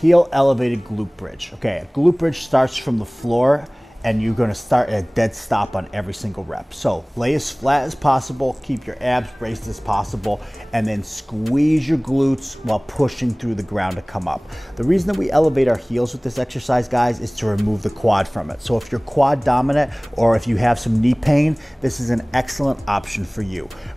heel elevated glute bridge. Okay, a glute bridge starts from the floor and you're gonna start at a dead stop on every single rep. So lay as flat as possible, keep your abs braced as possible, and then squeeze your glutes while pushing through the ground to come up. The reason that we elevate our heels with this exercise, guys, is to remove the quad from it. So if you're quad dominant or if you have some knee pain, this is an excellent option for you.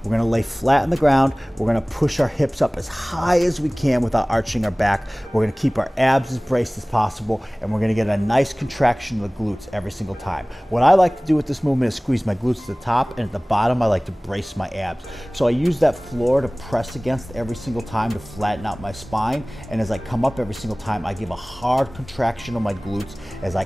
We're gonna lay flat on the ground, we're gonna push our hips up as high as we can without arching our back. We're gonna keep our abs as braced as possible, and we're gonna get a nice contraction of the glutes every single time. What I like to do with this movement is squeeze my glutes to the top and at the bottom I like to brace my abs. So I use that floor to press against every single time to flatten out my spine and as I come up every single time I give a hard contraction of my glutes as I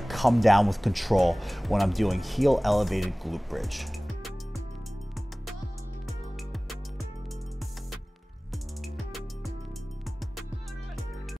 come down with control when I'm doing heel elevated glute bridge.